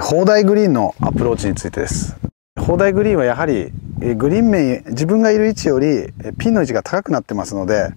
砲台グリーンのアプローチについてです。砲台グリーンはやはりグリーン面自分がいる位置よりピンの位置が高くなってますので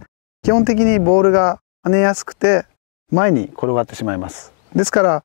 基本的にボールが跳ねやすくて前に転がってしまいます。ですから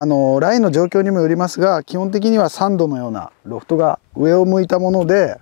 あのラインの状況にもよりますが基本的にはサンドのようなロフトが上を向いたもので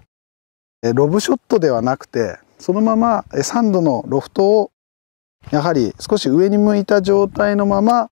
ロブショットではなくてそのままサンドのロフトをやはり少し上に向いた状態のまま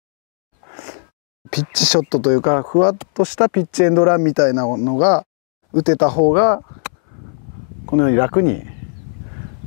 ピッチショットというかふわっとしたピッチエンドランみたいなのが打てた方がこのように楽に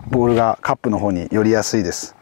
ボールがカップの方に寄りやすいです。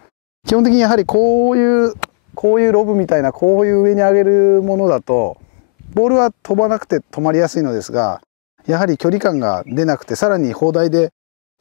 基本的にやはりこういうこういうロブみたいなこういう上に上げるものだとボールは飛ばなくて止まりやすいのですがやはり距離感が出なくてさらに砲台で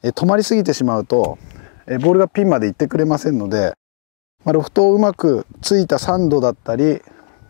止まりすぎてしまうとボールがピンまで行ってくれませんので、ま、ロフトをうまくついたサンドだったり、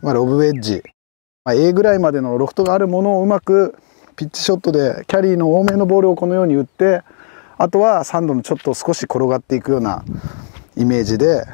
まあ、ロブウェッジ、まあ、A ぐらいまでのロフトがあるものをうまくピッチショットでキャリーの多めのボールをこのように打ってあとはサンドのちょっと少し転がっていくようなイメージで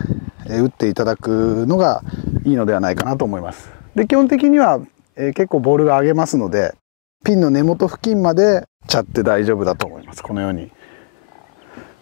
打っていただくのがいいのではないかなと思います。で基本的には、え結構ボールが上げますのでピンの根元付近までちゃって大丈夫だと思います。このように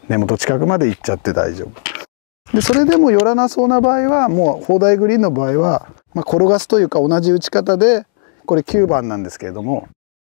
根元近くまで行っちゃって大丈夫。でそれでも寄らなそうな場合はもう砲台グリーンの場合は、まあ、転がすというか同じ打ち方でこれ9番なんですけれども、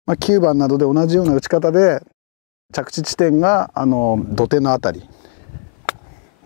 まあ、9番などで同じような打ち方で着地地点があの土手の辺り。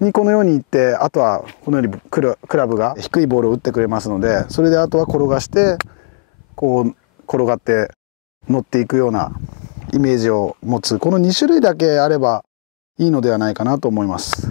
にこのように行ってあとはこのようにクラブが低いボールを打ってくれますのでそれであとは転がしてこう転がって乗っていくようなイメージを持つ。この2種類だけあればいいのではないかなと思います。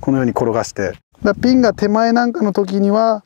このように転がして。だピンが手前なんかの時には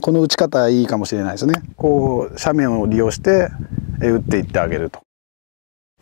この打ち方いいかもしれないですね。こう斜面を利用して打っていってあげると。っ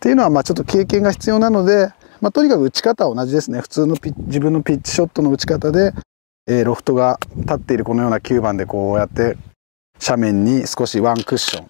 ていうのはまあちょっと経験が必要なので、まあ、とにかく打ち方は同じですね。普通のピ自分のピッチショットの打ち方で、えー、ロフトが立っているこのような9番でこうやって斜面に少しワンクッション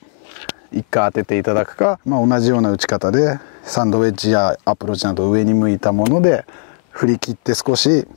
1回当てていただくか、まあ、同じような打ち方でサンドウェッジやアプローチなど上に向いたもので振り切って少し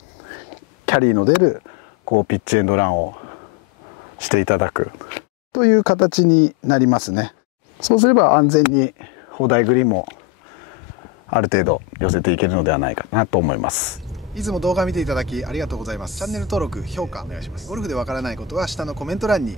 キャリーの出るこうピッチエンドランをしていただく。という形になりますね。そうすれば安全に砲台グリーンもある程度寄せていけるのではないかなと思います。いつも動画見ていただきありがとうございます。チャンネル登録評価お願いします。ゴルフでわからないことは下のコメント欄に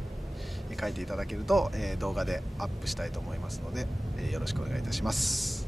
書いていただけると、え動画でアップしたいと思いますので、えよろしくお願いいたします。